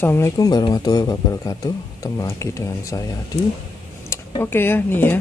Assalamualaikum warahmatullahi wabarakatuh. Ketemu lagi dengan saya Adi. Oke ya nih ya.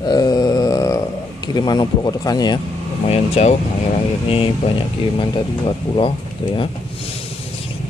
Uh, Kiriman obrol kotokannya ya. Lumayan jauh. Akhir-akhir ini banyak kiriman dari luar pulau gitu ya.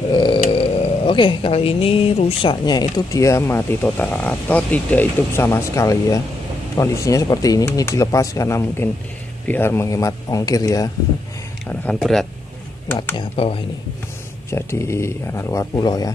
Uh, Oke kali ini rusaknya itu dia mati total Atau tidak hidup sama sekali ya. Kondisinya seperti ini. Ini dilepas karena mungkin biar menghemat ongkir ya. Karena kan berat Platnya bawah ini jadi karena luar pulau ya.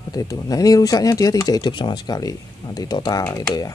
Seperti itu. Nah ini rusaknya dia tidak hidup sama sekali. Mati total itu ya.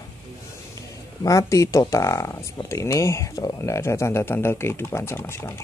Mati total. Seperti ini. Tuh tidak ada tanda-tanda kehidupan sama sekali.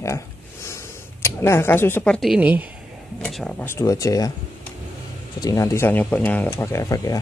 Ya. Nah kasus seperti ini saya pas dulu aja ya. Jadi nanti saya nyobanya nggak pakai efek ya.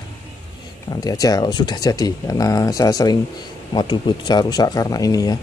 Nanti aja kalau sudah jadi. Karena saya sering modul boot saya rusak karena ini ya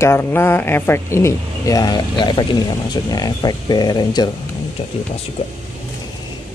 karena efek ini. Ya nggak efek ini ya maksudnya efek Behringer udah dilepas juga.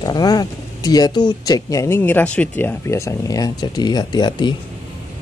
Karena dia tuh ceknya ini ngira sweet ya biasanya ya. Jadi hati-hati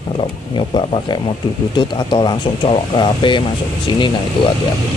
kalau nyoba pakai modul bluetooth atau langsung colok ke HP masuk ke sini nah itu hati-hati.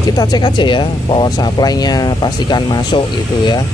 Kita cek aja ya power supply-nya pastikan masuk itu ya.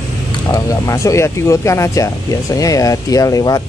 Kalau nggak masuk ya diurutkan aja. Biasanya ya dia lewat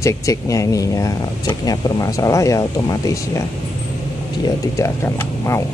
cek-ceknya ini ya ceknya bermasalah ya otomatis ya. Dia tidak akan mau.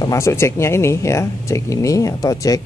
Termasuk ceknya ini ya cek ini atau cek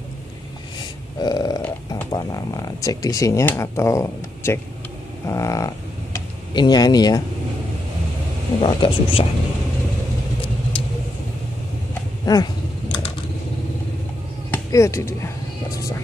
eh, apa nama cek DC-nya atau cek uh, ininya ini ya. Ini agak susah. Nah. Iya agak susah.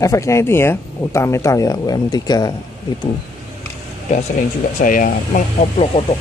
Efeknya ini ya utama metal ya UM 3000 sudah sering juga saya mengoplok kotok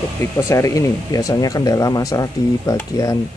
untuk tipe seri ini biasanya kendala masalah di bagian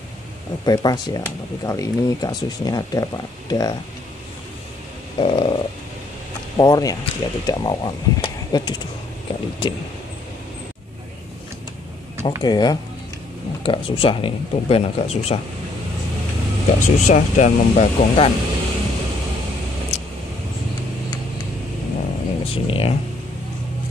eh, bypass ya. Tapi kali ini kasusnya ada pada uh, powernya. Dia tidak mau on. Aduh kali licin oke ya. Agak susah nih tumben agak susah. Agak susah dan membagongkan sini ya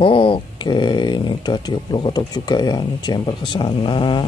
Oke, ini udah dioplok kotok juga ya. Ini jumper ke sana.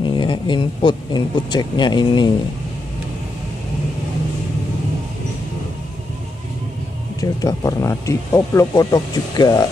Ini ya, input, input ceknya ini. Dia udah pernah dioplok kotok juga.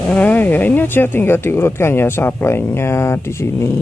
Nah, ya ini aja tinggal diurutkan ya supply-nya di sini.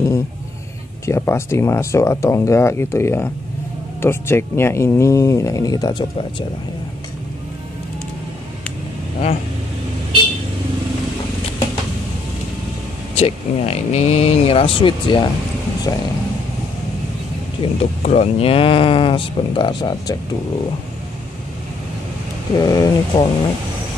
Dia pasti masuk atau enggak gitu ya. Terus ceknya ini. Nah ini kita coba aja lah ya. Nah ceknya ini ngira switch ya saya. Untuk groundnya sebentar saya cek dulu oke ini connect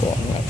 connect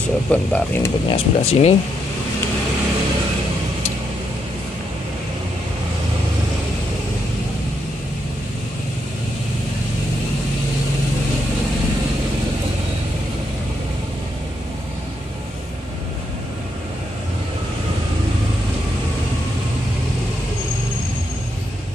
sebentar inputnya sebelah sini.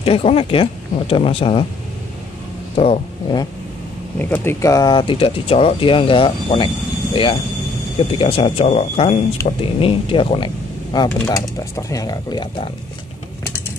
Oke connect ya nggak ada masalah tuh ya. Ini ketika tidak dicolok dia nggak connect ya. Ketika saya colokkan seperti ini dia connect. Ah bentar testernya nggak kelihatan.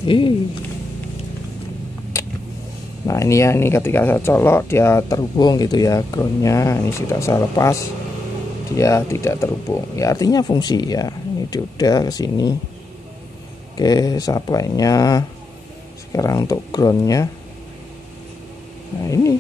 Ih. nah ini ya ini ketika saya colok dia terhubung gitu ya groundnya. Ini sudah saya lepas dia tidak terhubung. Ya artinya fungsi ya. Ini udah ke sini. Oke supply nya sekarang untuk groundnya nah ini.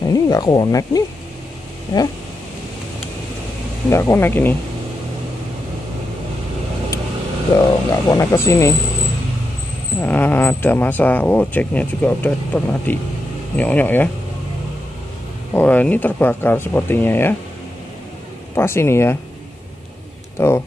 Nah ini nggak connect nih. Ya. Nggak connect ini. Tuh nggak connect ke sini. Nah, ada masa oh ceknya juga udah pernah di nyok-nyok ya. Oh ini terbakar sepertinya ya. Pas ini ya. Tuh.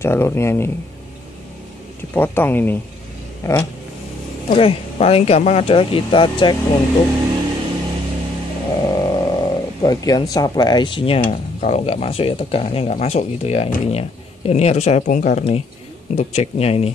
Jalurnya ini. Dipotong ini. Ya. Oke, paling gampang adalah kita cek untuk uh, bagian supply IC-nya. kalau nggak masuk ya tegangannya nggak masuk gitu ya intinya ya ini harus saya bongkar nih untuk ceknya ini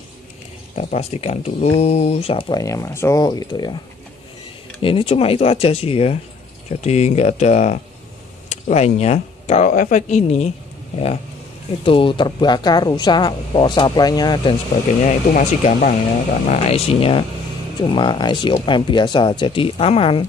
kita pastikan dulu supply-nya masuk gitu ya. ini cuma itu aja sih ya jadi nggak ada lainnya kalau efek ini ya itu terbakar rusak power supply-nya dan sebagainya itu masih gampang ya karena IC-nya cuma IC op-amp biasa jadi aman.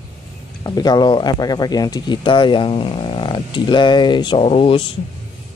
Tapi kalau efek-efek yang di kita yang uh, delay, sorus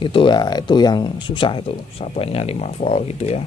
itu ya itu yang susah itu supply-nya 5 volt gitu ya.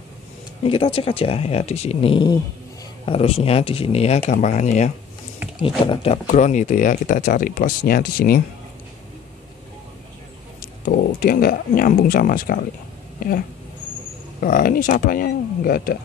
Ini kita cek aja ya di sini. Harusnya di sini ya gampangannya ya. Ini terhadap ground gitu ya kita cari plusnya di sini. Tuh dia nggak nyambung sama sekali ya. Nah ini sapanya nggak ada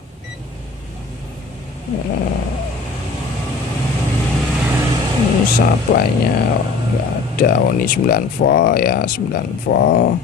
sapanya nggak ada. Oh ini 9 volt ya 9 volt.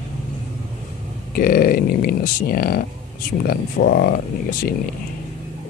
Oke ini minusnya 9 volt ini ke sini.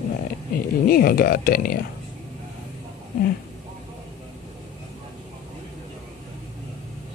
Nah ini nggak ada nih ya, ya.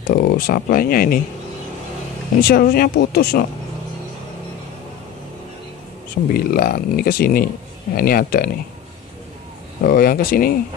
tuh supply-nya ini. Ini jalurnya putus no 9 ini ke sini. Nah, ini ada nih. Oh yang ke sini?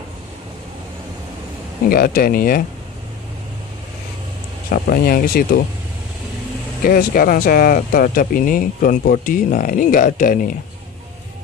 Enggak ada nih ya. Supply-nya yang ke situ. Oke sekarang saya terhadap ini ground body. Nah ini enggak ada nih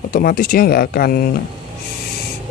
otomatis dia nggak akan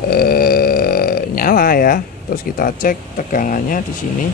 eh, nyala ya. Terus kita cek tegangannya di sini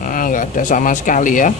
nah ada sama sekali ya.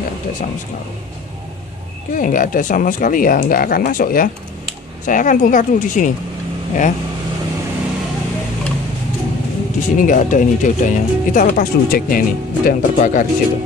Nggak ada sama sekali. Oke nggak ada sama sekali ya nggak akan masuk ya. Saya akan bongkar dulu di sini ya. Di sini nggak ada ini diodanya kita lepas dulu ceknya ini ada yang terbakar di situ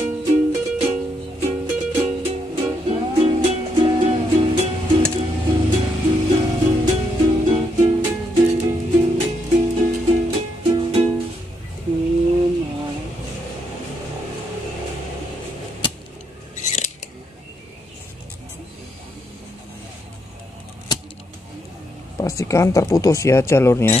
pastikan terputus ya jalurnya.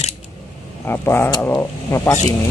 Apa kalau lepas ini?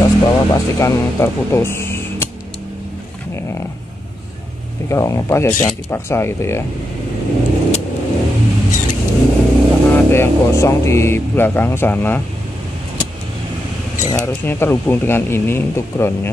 Gas bawah pastikan terputus. Ya. Jadi kalau ngepas ya jangan dipaksa gitu ya. Karena ada yang kosong di belakang sana. Dan harusnya terhubung dengan ini untuk groundnya.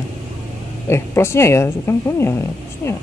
Eh plusnya ya bukan groundnya plusnya.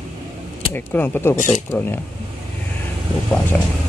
Eh ground betul betul groundnya. Lupa saya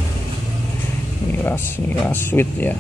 ngiras ngiras switch ya.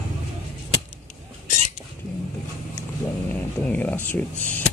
Bilangnya itu ngiras switch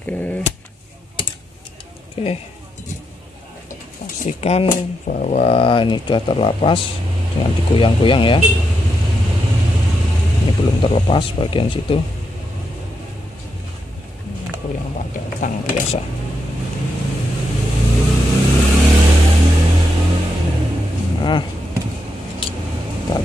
oke. Oke. Pastikan bahwa ini sudah terlepas dengan digoyang-goyang ya. Ini belum terlepas bagian situ. Goyang pakai tang biasa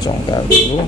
congkel dulu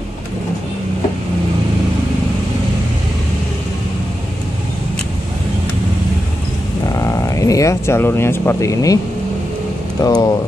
nah ini ya jalurnya seperti ini. Tuh.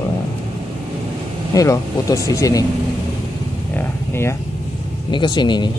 Ini loh putus di sini. Ya ini ya. Ini ke sini nih.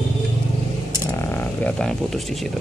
Nah kelihatannya putus di situ.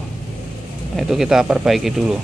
Nah, itu kita perbaiki dulu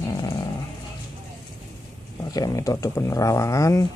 nah, pakai metode penerawangan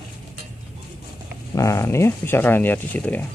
nah ini ya bisa kalian lihat di situ ya.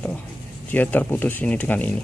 Tuh dia terputus ini dengan ini.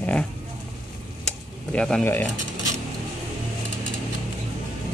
Ya. Kelihatan nggak ya?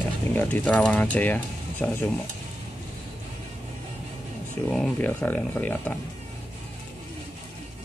Ya tinggal di terawang aja ya. Bisa zoom. Zoom biar kalian kelihatan.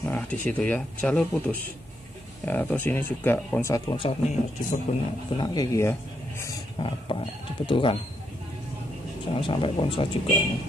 Nah di situ ya jalur putus. Ya terus ini juga konsat-konsat nih harus diperbenak kayak gitu ya. Apa? Dibetulkan jangan sampai konsat juga nih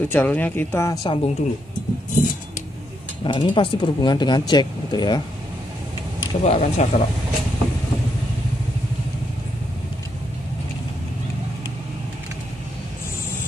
itu jalurnya kita sambung dulu. Nah ini pasti berhubungan dengan jack gitu ya. Coba akan saya kerok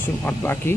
zoom lagi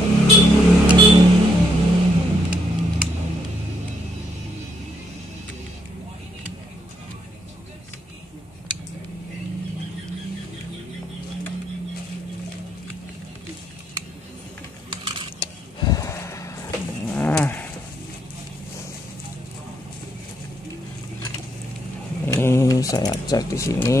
cek di sini.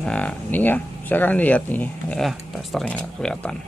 Nah ini ya saya akan lihat nih. Ya testernya kelihatan.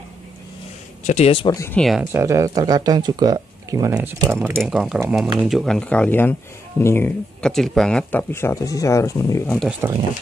Jadi ya seperti ini ya. Saya terkadang juga gimana ya coba merengkong kalau mau menunjukkan ke kalian ini kecil banget tapi satu sisi harus menunjukkan testernya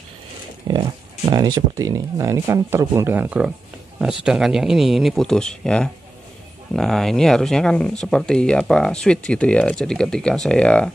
ya nah ini seperti ini. Nah ini kan terhubung dengan ground. Nah sedangkan yang ini ini putus ya. Nah ini harusnya kan seperti apa switch gitu ya. Jadi ketika saya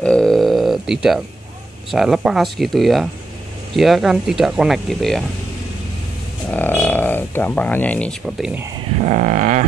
eh, tidak saya lepas gitu ya. Dia kan tidak connect gitu ya. Eh, gampangannya ini seperti ini. Nah,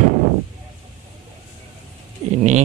ini.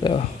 So.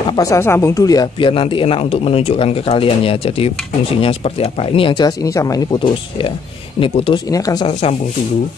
apa saya sambung dulu ya biar nanti enak untuk menunjukkan ke kalian ya. Jadi fungsinya seperti apa. Ini yang jelas ini sama ini putus ya. Ini putus ini akan saya sambung dulu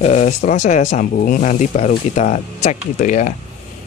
e, setelah saya sambung nanti baru kita cek gitu ya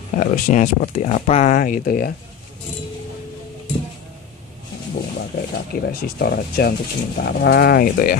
harusnya seperti apa gitu ya. Sambung pakai kaki resistor aja untuk sementara gitu ya.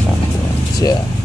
Sambung aja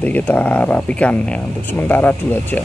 nanti kita rapikan ya untuk sementara dulu aja.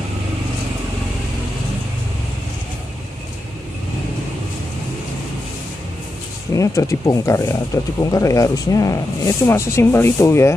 Ini sudah dibongkar ya sudah dibongkar ya harusnya ya cuma sesimpel itu ya.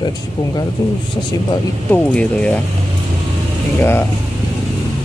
Sudah dibongkar itu sesimpel itu gitu ya. Enggak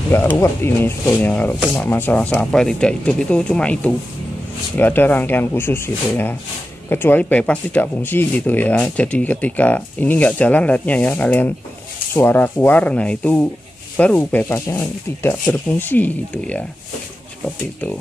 enggak ruwet ini sebetulnya kalau cuma masalah sampai tidak hidup itu cuma itu. Enggak ada rangkaian khusus gitu ya kecuali bypass tidak fungsi gitu ya. Jadi ketika ini nggak jalan lednya ya kalian suara keluar nah itu baru bypassnya tidak berfungsi gitu ya. Seperti itu.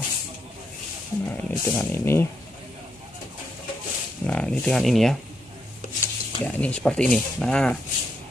Nah ini dengan ini. Nah ini dengan ini ya. Ya ini seperti ini. Nah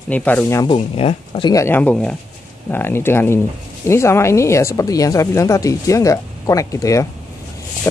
ini baru nyambung ya. Pasti nggak nyambung ya. Nah ini dengan ini. Ini sama ini ya seperti yang saya bilang tadi. Dia nggak connect gitu ya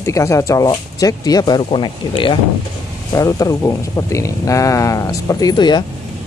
ketika saya colok jack dia baru connect gitu ya. Baru terhubung seperti ini. Nah seperti itu ya.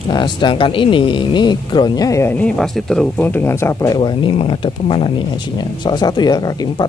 Nah sedangkan ini ini groundnya ya ini pasti terhubung dengan supply. Wah ini menghadap ke mana nih isinya salah satu ya kaki 4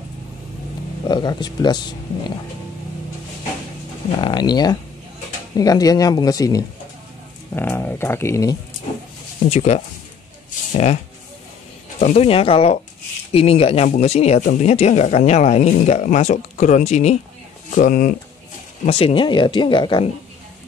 eh, kaki 11 ya. nah ini ya. Ini kan dia nyambung ke sini. Nah kaki ini. Ini juga ya. Tentunya kalau ini nggak nyambung ke sini ya tentunya dia nggak akan nyala. Ini nggak masuk ke ground sini ground mesinnya ya dia nggak akan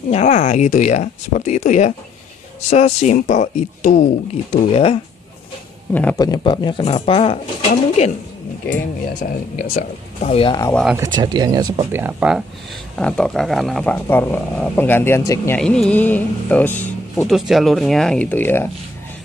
nyala gitu ya. Seperti itu ya. Sesimpel itu gitu ya. Nah penyebabnya kenapa? Nah, mungkin. Mungkin ya saya nggak tahu ya awal kejadiannya seperti apa ataukah karena faktor eh, penggantian ceknya ini terus putus jalurnya gitu ya.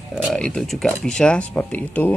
E, itu juga bisa seperti itu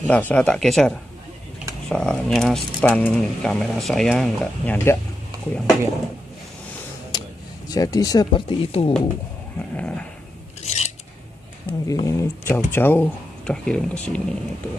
Bentar, saya tak geser. Soalnya stand kamera saya nggak nyandak, goyang-goyang. Jadi seperti itu. Nah, ini jauh-jauh udah kirim ke sini itu.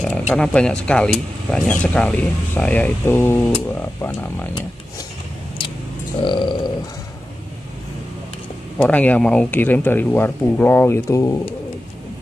Ya, karena banyak sekali, banyak sekali saya itu apa namanya? Uh, orang yang mau kirim dari luar pulau itu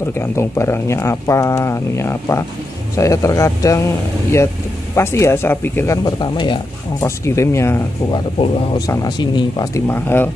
tergantung barangnya apa anunya apa. Saya terkadang ya pasti ya saya pikirkan pertama ya ongkos kirimnya keluar pulau sana sini pasti mahal.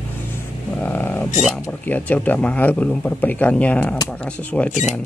Uh, pulang pergi aja udah mahal belum perbaikannya apakah sesuai dengan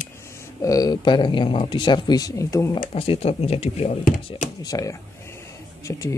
uh, barang yang mau diservis. Itu pasti tetap menjadi prioritas ya bagi saya. Jadi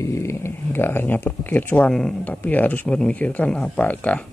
nggak hanya berpikir cuan tapi harus memikirkan apakah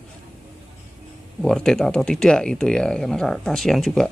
worth it atau tidak itu ya. Karena kasihan juga.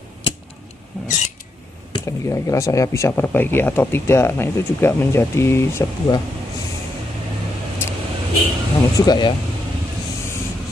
Dan kira-kira saya bisa perbaiki atau tidak. Nah itu juga menjadi sebuah namun juga ya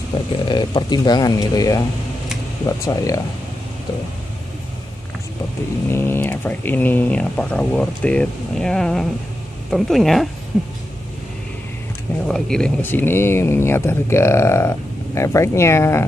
sebagai pertimbangan gitu ya buat saya. Tuh. Seperti ini efek ini apakah worth it? Ya tentunya. Ya, kalau kirim ke sini mengingat harga efeknya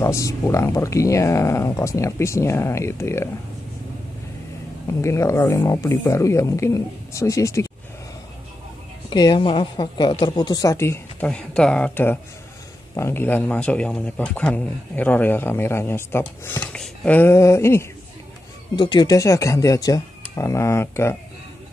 ongkos pulang perginya ongkos nyapisnya gitu ya. Mungkin kalau kalian mau beli baru ya mungkin selisih sedikit. Oke ya maaf agak terputus tadi. Ternyata ada panggilan masuk yang menyebabkan error ya kameranya. Stop. Eh ini. Untuk dioda saya ganti aja. Karena agak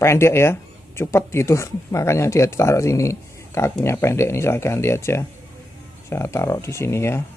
pendek ya. Cepet gitu. Makanya dia taruh sini. Kakinya pendek ini saya ganti aja. Saya taruh di sini ya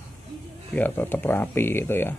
biar tetap rapi gitu ya.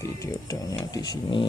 Di diodanya di sini.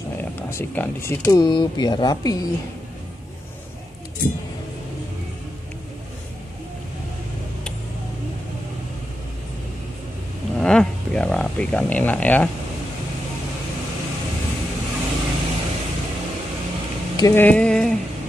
Saya kasihkan di situ biar rapi. Nah biar rapi kan enak ya. Oke. nah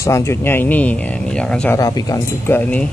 selanjutnya ini. Ini akan saya rapikan juga ini.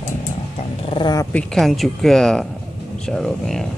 Saya akan rapikan juga jalurnya.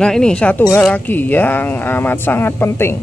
Nah ini satu hal lagi yang amat sangat penting.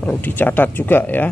Perlu dicatat juga ya.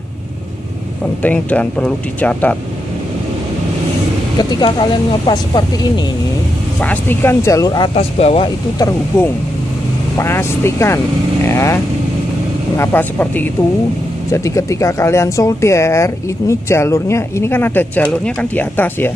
Penting dan perlu dicatat. Ketika kalian ngepas seperti ini Pastikan jalur atas bawah itu terhubung. Pastikan ya. Mengapa seperti itu? Jadi ketika kalian solder Ini jalurnya Ini kan ada jalurnya kan di atas ya.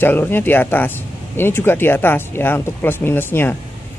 Jalurnya di atas. Ini juga di atas ya Untuk plus minusnya.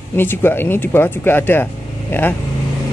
Ini juga ini di bawah juga ada ya.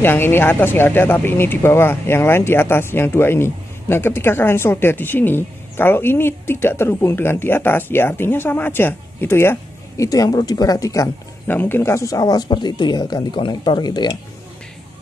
Yang ini atas nggak ada tapi ini di bawah. Yang lain di atas yang dua ini. Nah ketika kalian solder di sini kalau ini tidak terhubung dengan di atas ya artinya sama aja gitu ya itu yang perlu diperhatikan nah mungkin kasus awal seperti itu ya ganti konektor gitu ya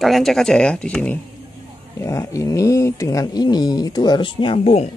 kalian cek aja ya di sini ya ini dengan ini itu harus nyambung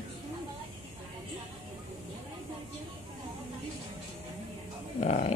nah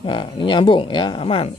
Nah, ini nyambung ya, aman.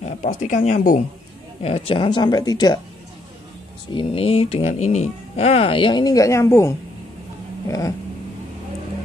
Ya, pastikan nyambung. Ya, jangan sampai tidak. Ini dengan ini. Nah, yang ini nggak nyambung. Ya.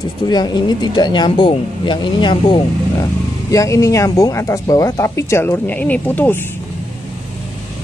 Justru yang ini tidak nyambung, yang ini nyambung. Nah, yang ini nyambung atas bawah tapi jalurnya ini putus.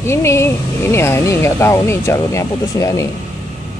Ini, ini ya, ini nggak tahu nih jalurnya putus nggak nih.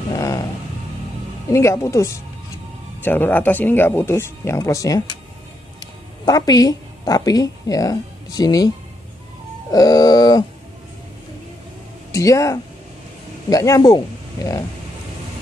Nah, ini nggak putus. Jalur atas ini nggak putus, yang plusnya tapi tapi ya di sini eh dia nggak nyambung ya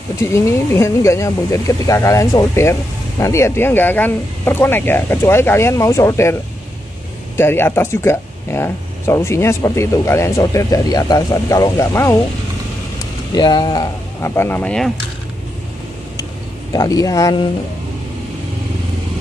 jadi ini dengan ini nggak nyambung. Jadi ketika kalian solder nanti ya dia nggak akan terkonek ya. Kecuali kalian mau solder dari atas juga ya. Solusinya seperti itu. Kalian solder dari atas. Tapi kalau nggak mau ya apa namanya kalian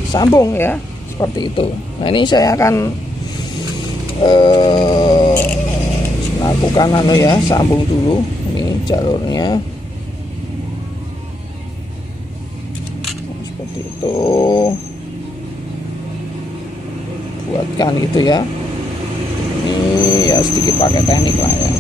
sambung ya. Seperti itu. Nah ini saya akan eh, lakukan anu ya sambung dulu ini jalurnya itu buatkan gitu ya. Ini ya sedikit pakai teknik lah ya.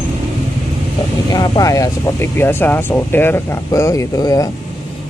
Tekniknya apa ya? Seperti biasa solder kabel gitu ya.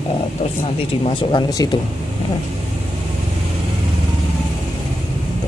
Eh, terus nanti dimasukkan ke situ. Ya.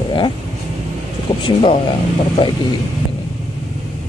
ya. Cukup simpel ya perbaiki ini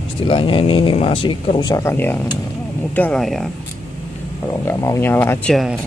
istilahnya ini masih kerusakan yang mudah lah ya. Kalau nggak mau nyala aja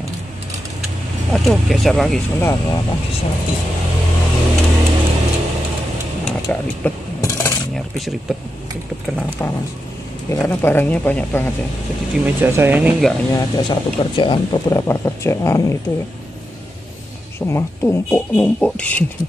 aduh geser lagi sebentar. Apa geser lagi? Nah, agak ribet. Nyerpis ribet. Ribet kenapa mas? Ya karena barangnya banyak banget ya. Jadi di meja saya ini nggak hanya ada satu kerjaan beberapa kerjaan itu ya. Semua tumpuk numpuk di sini.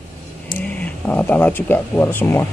Nah, tanah juga keluar semua.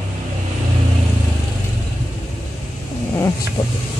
Nah, seperti jadi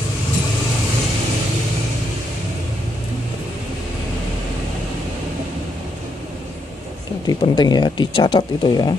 penting ya dicatat itu ya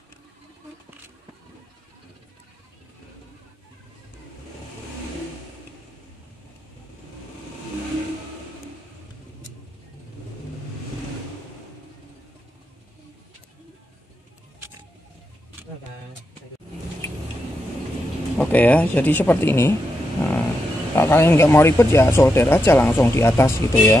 Oke ya, jadi seperti ini. Nah, kalau kalian nggak mau ribet ya solder aja langsung di atas gitu ya.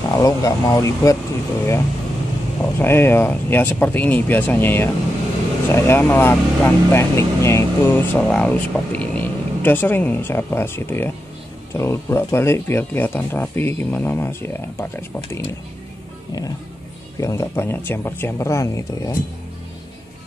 Kalau nggak mau ribet gitu ya. Kalau saya ya, ya seperti ini biasanya ya. Saya melakukan tekniknya itu selalu seperti ini. Udah sering saya bahas itu ya. Terlalu bolak balik biar kelihatan rapi gimana mas ya pakai seperti ini ya biar nggak banyak jemper-jemperan gitu ya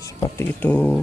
seperti itu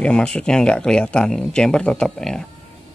ya maksudnya nggak kelihatan. Chamber tetap ya.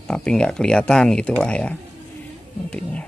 Tapi nggak kelihatan gitulah ya. Intinya.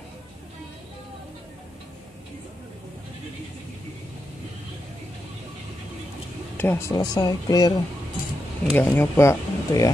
Udah selesai clear. Tinggal nyoba gitu ya.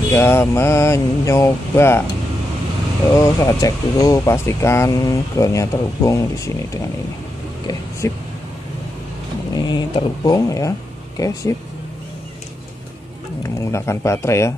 Tinggal mencoba. Oh, saya cek dulu pastikan gelnya terhubung di sini dengan ini. Oke, sip terhubung ya. Oke sip. Menggunakan baterai ya.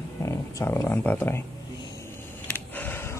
Saluran baterai.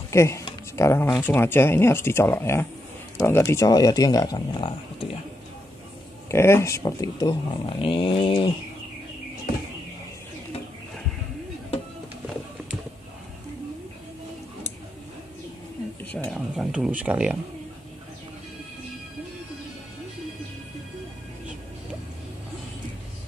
Oke sekarang langsung aja. Ini harus dicolok ya. Kalau nggak dicolok ya dia nggak akan nyala gitu ya. Oke seperti itu nah ini. Saya angkat dulu sekalian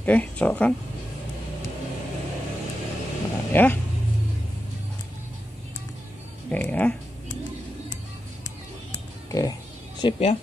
Oke, colokkan. Nah, ya. Oke ya. Oke, sip ya.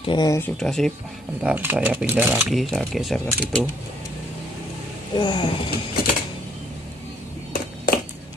Oke, sudah sip. Bentar saya pindah lagi, saya geser ke situ. Ya.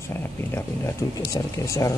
Saya pindah-pindah dulu, geser-geser.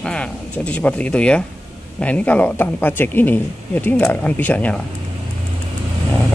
Nah, jadi seperti itu ya. Nah, ini kalau tanpa cek ini, jadi nggak akan bisa nyala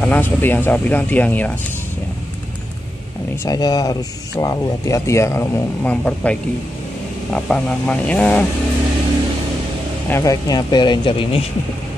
karena seperti yang saya bilang dia ngiras ya. ini saya harus selalu hati-hati ya kalau mau memperbaiki apa namanya efeknya Ranger ini.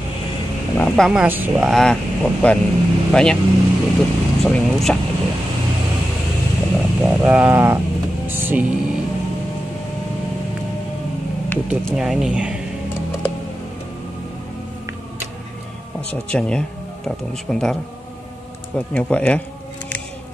Kenapa mas? Wah korban banyak. Itu sering rusak gitu ya. Gara-gara si tututnya ini. Pas saja ya kita tunggu sebentar buat nyoba ya.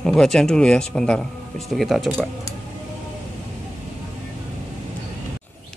Nunggu aja dulu ya sebentar. Habis itu kita coba.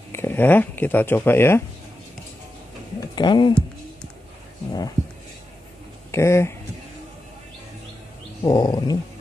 Oke ya kita coba ya, kan? Nah. Oke. Oh ini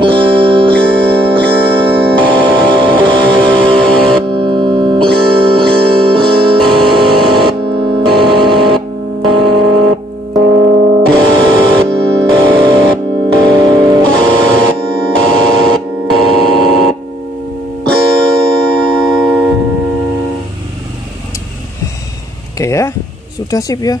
sudah sip ya.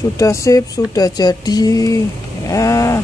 Sudah sip, sudah jadi. Ya,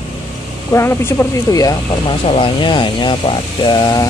kurang lebih seperti itu ya. Permasalahannya hanya pada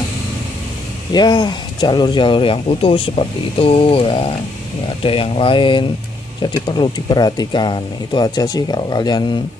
ya jalur-jalur yang putus seperti itu ya. Ini ada yang lain. Jadi perlu diperhatikan. Itu aja sih kalau kalian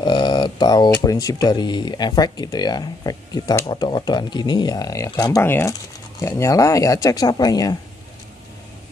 uh, tahu prinsip dari efek gitu ya. Efek kita kodok-kodokan gini ya ya gampang ya. Ya nyala ya cek supply-nya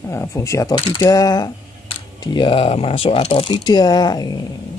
nah, fungsi atau tidak dia masuk atau tidak.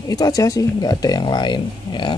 Itu aja sih nggak ada yang lain ya.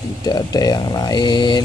Tidak ada yang lain.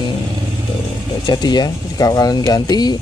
Tuh, jadi ya. Kalau kalian ganti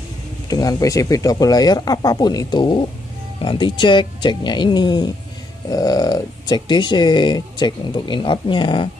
dengan PCB double layer apa pun itu nanti cek ceknya ini eh, cek DC cek untuk in outnya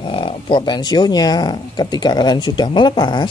uh, potensionya. Ketika kalian sudah melepas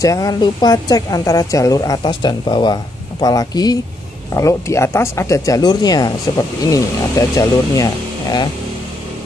jangan lupa cek antara jalur atas dan bawah. Apalagi kalau di atas ada jalurnya seperti ini ada jalurnya ya.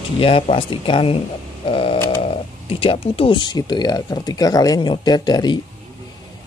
Dia pastikan uh, tidak putus gitu ya ketika kalian nyoder dari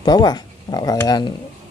bawah. Kalau kalian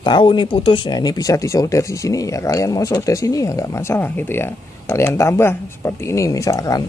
tahu nih putus ya ini bisa disolder di sini ya kalian mau solder sini ya nggak masalah gitu ya. Kalian tambah seperti ini misalkan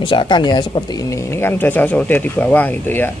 misalkan ya seperti ini. Ini kan udah saya solder di bawah gitu ya.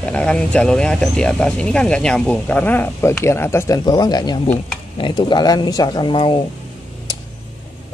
Karena kan jalurnya ada di atas. Ini kan nggak nyambung karena bagian atas dan bawah nggak nyambung nah itu kalian misalkan mau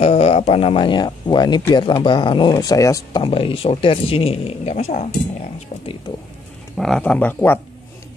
eh, apa namanya wah ini biar tambah anu saya tambahi solder di sini. Nggak masalah ya seperti itu. Malah tambah kuat.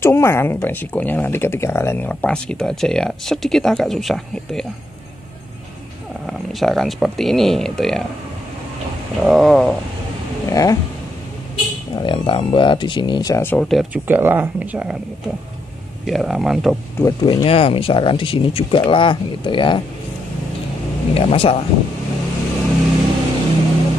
Cuman resikonya nanti ketika kalian lepas gitu aja ya sedikit agak susah gitu ya. Nah, misalkan seperti ini itu ya. Oh ya. Kalian tambah di sini saya solder juga lah misalkan gitu biar aman dua-duanya misalkan di sini juga lah gitu ya. Nggak masalah.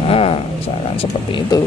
Nah misalkan seperti itu.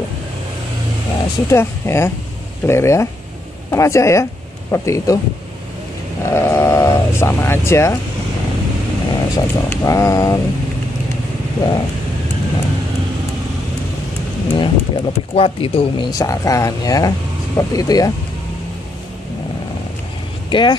Nah sudah ya. Clear ya. Sama aja ya. Seperti itu. E, sama aja. Nah, saya coba. Ya, nah, ya, biar lebih kuat gitu misalkan ya. Seperti itu ya oke. Ya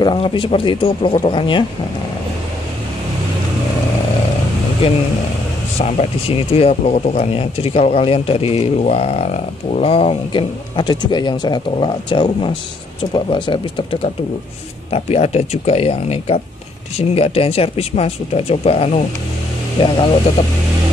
kurang lebih seperti itu pelokotokannya ya, mungkin sampai di sini tuh ya pelokotokannya jadi kalau kalian dari luar pulau mungkin ada juga yang saya tolak jauh mas. Coba bahas servis terdekat dulu. Tapi ada juga yang nekat. Di sini nggak ada yang servis mas. Sudah coba anu ya kalau tetap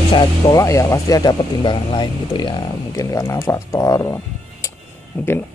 saya tolak ya pasti ada pertimbangan lain gitu ya. Mungkin karena faktor mungkin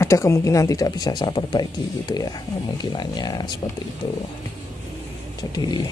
ada kemungkinan tidak bisa saya perbaiki gitu ya kemungkinannya seperti itu. Jadi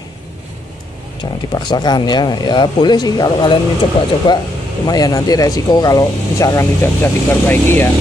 jangan dipaksakan ya. Ya boleh sih kalau kalian coba-coba cuma ya nanti resiko kalau misalkan tidak bisa diperbaiki ya.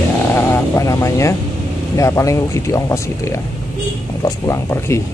Ya apa namanya? Ya paling rugi di ongkos gitu ya. Ongkos pulang pergi.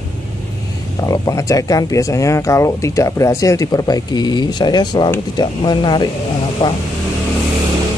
Kalau pengecekan biasanya kalau tidak berhasil diperbaiki saya selalu tidak menarik apa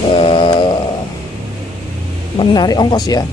eh, menarik ongkos ya.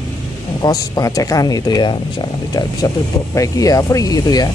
Ongkos pengecekan gitu ya. Misalkan tidak bisa diperbaiki ya free gitu ya.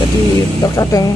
Jadi terkadang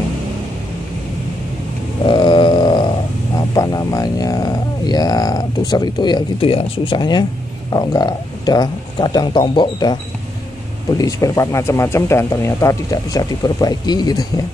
eh, apa namanya ya tuser itu ya gitu ya susahnya. Kalau nggak udah kadang tombok udah beli spare part macam-macam dan ternyata tidak bisa diperbaiki gitu ya.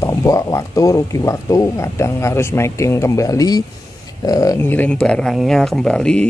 Tombok waktu rugi waktu kadang harus making kembali e, ngirim barangnya kembali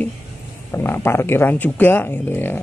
kena parkiran juga gitu ya.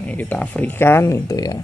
Ini kita afrikan gitu ya.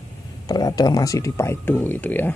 Terkadang masih di Paido itu ya.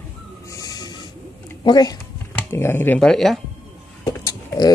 Oke tinggal ngirim balik ya. E,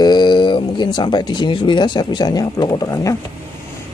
mungkin sampai di sini dulu ya servisannya blok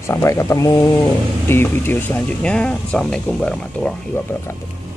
sampai ketemu di video selanjutnya. Assalamualaikum warahmatullahi wabarakatuh